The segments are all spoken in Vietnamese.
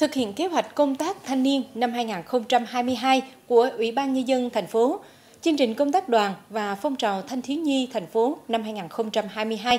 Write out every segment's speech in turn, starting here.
Thực hiện kế hoạch công tác thanh niên năm 2022 của Ủy ban Nhân dân thành phố, chương trình công tác đoàn và phong trào thanh thiếu nhi thành phố năm 2022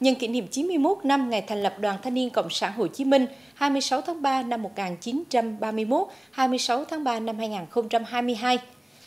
nhân kỷ niệm 91 năm ngày thành lập Đoàn Thanh niên Cộng sản Hồ Chí Minh 26 tháng 3 năm 1931, 26 tháng 3 năm 2022.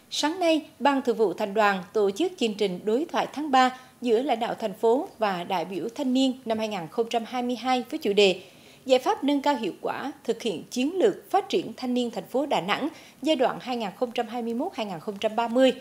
Sáng nay, Ban Thường vụ Thành đoàn tổ chức chương trình đối thoại tháng 3 giữa lãnh đạo thành phố và đại biểu thanh niên năm 2022 với chủ đề giải pháp nâng cao hiệu quả thực hiện chiến lược phát triển thanh niên thành phố Đà Nẵng giai đoạn 2021-2030.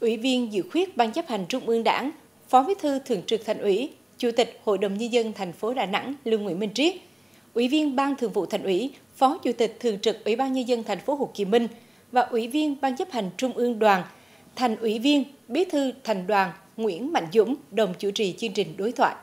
Ủy viên dự khuyết Ban chấp hành Trung ương Đảng, Phó Bí thư Thường trực Thành ủy, Chủ tịch Hội đồng nhân dân thành phố Đà Nẵng Lương Nguyễn Minh Triết, Ủy viên Ban Thường vụ Thành ủy, Phó Chủ tịch Thường trực Ủy ban nhân dân thành phố Hồ Chí Minh và Ủy viên Ban chấp hành Trung ương Đoàn, Thành ủy viên, Bí thư Thành đoàn Nguyễn Mạnh Dũng đồng chủ trì chương trình đối thoại.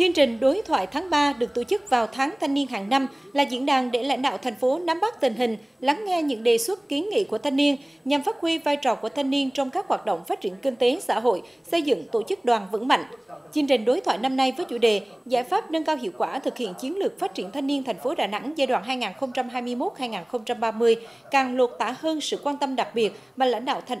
Chương trình đối thoại tháng 3 được tổ chức vào tháng thanh niên hàng năm là diễn đàn để lãnh đạo thành phố nắm bắt tình hình, lắng nghe những đề xuất kiến nghị của thanh niên nhằm phát huy vai trò của thanh niên trong các hoạt động phát triển kinh tế xã hội, xây dựng tổ chức đoàn vững mạnh. Chương trình đối thoại năm nay với chủ đề Giải pháp nâng cao hiệu quả thực hiện chiến lược phát triển thanh niên thành phố Đà Nẵng giai đoạn 2021-2030 càng lột tả hơn sự quan tâm đặc biệt mà lãnh đạo thành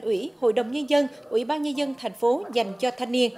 ủy, hội đồng nhân dân, ủy ban nhân dân thành phố dành cho thanh niên.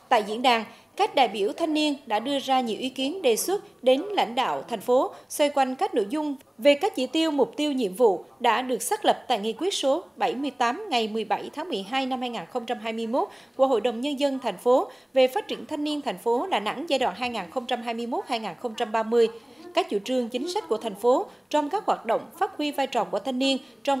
Tại diễn đàn, các đại biểu thanh niên đã đưa ra nhiều ý kiến đề xuất đến lãnh đạo thành phố xoay quanh các nội dung về các chỉ tiêu, mục tiêu, nhiệm vụ đã được xác lập tại nghị quyết số 78 ngày 17 tháng 12 năm 2021 của Hội đồng Nhân dân thành phố về phát triển thanh niên thành phố Đà Nẵng giai đoạn 2021-2030 các chủ trương chính sách của thành phố trong các hoạt động phát huy vai trò của thanh niên trong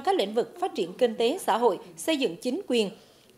các lĩnh vực phát triển kinh tế xã hội, xây dựng chính quyền,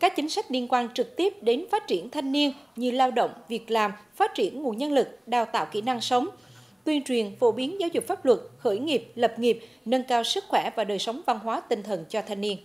các chính sách liên quan trực tiếp đến phát triển thanh niên như lao động, việc làm, phát triển nguồn nhân lực, đào tạo kỹ năng sống, tuyên truyền phổ biến giáo dục pháp luật, khởi nghiệp, lập nghiệp, nâng cao sức khỏe và đời sống văn hóa tinh thần cho thanh niên.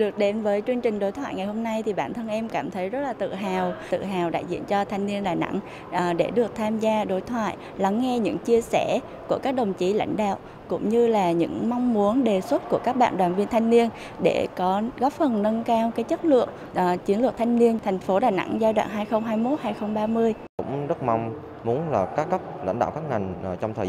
Được đến với chương trình đối thoại ngày hôm nay thì bản thân em cảm thấy rất là tự hào, tự hào đại diện cho thanh niên Đà Nẵng à, để được tham gia đối thoại, lắng nghe những chia sẻ của các đồng chí lãnh đạo cũng như là những mong muốn đề xuất của các bạn đoàn viên thanh niên để có góp phần nâng cao cái chất lượng uh, chiến lược thanh niên thành phố Đà Nẵng giai đoạn 2021-2030. Cũng rất mong muốn là các cấp lãnh đạo các ngành à, trong thời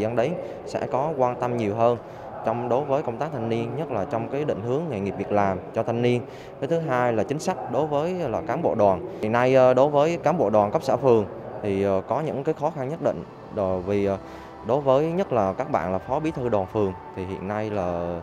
gian đấy sẽ có quan tâm nhiều hơn trong đối với công tác thanh niên, nhất là trong cái định hướng nghề nghiệp việc làm cho thanh niên. Cái thứ hai là chính sách đối với là cán bộ đoàn. Hiện nay ờ, đối với cán bộ đoàn cấp xã phường thì ờ, có những cái khó khăn nhất định. Rồi vì ờ, đối với nhất là các bạn là phó bí thư đoàn phường thì hiện nay là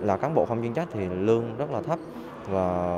là cán bộ không chuyên trách thì lương rất là thấp và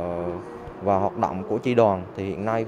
và hoạt động của chi đoàn thì hiện nay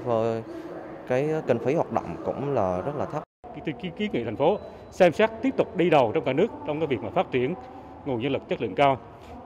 cái kinh phí hoạt động cũng là rất là thấp. Kiến ký nghị thành phố xem xét tiếp tục đi đầu trong cả nước trong cái việc mà phát triển nguồn nhân lực chất lượng cao.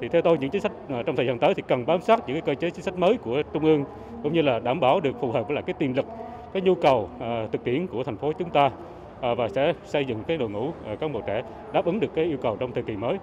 Thì theo tôi những chính sách à, trong thời gian tới thì cần bám sát những cái cơ chế chính sách mới của trung ương cũng như là đảm bảo được phù hợp với lại cái tiềm lực, cái nhu cầu uh, thực tiễn của thành phố chúng ta À, và sẽ xây dựng cái đội ngũ à, cán bộ trẻ đáp ứng được cái yêu cầu trong thời kỳ mới.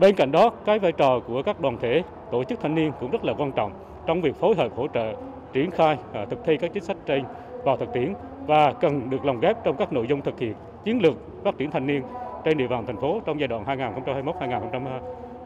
Bên cạnh đó, cái vai trò của các đoàn thể, tổ chức thanh niên cũng rất là quan trọng trong việc phối hợp hỗ trợ triển khai à, thực thi các chính sách trên vào thực tiễn và cần được lồng ghép trong các nội dung thực hiện chiến lược phát triển thanh niên trên địa bàn thành phố trong giai đoạn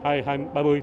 2021-2030.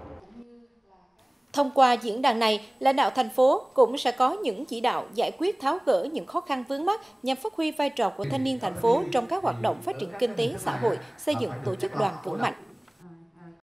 Thông qua diễn đàn này, lãnh đạo thành phố cũng sẽ có những chỉ đạo giải quyết tháo gỡ những khó khăn vướng mắt nhằm phát huy vai trò của thanh niên thành phố trong các hoạt động phát triển kinh tế xã hội, xây dựng tổ chức đoàn vững mạnh.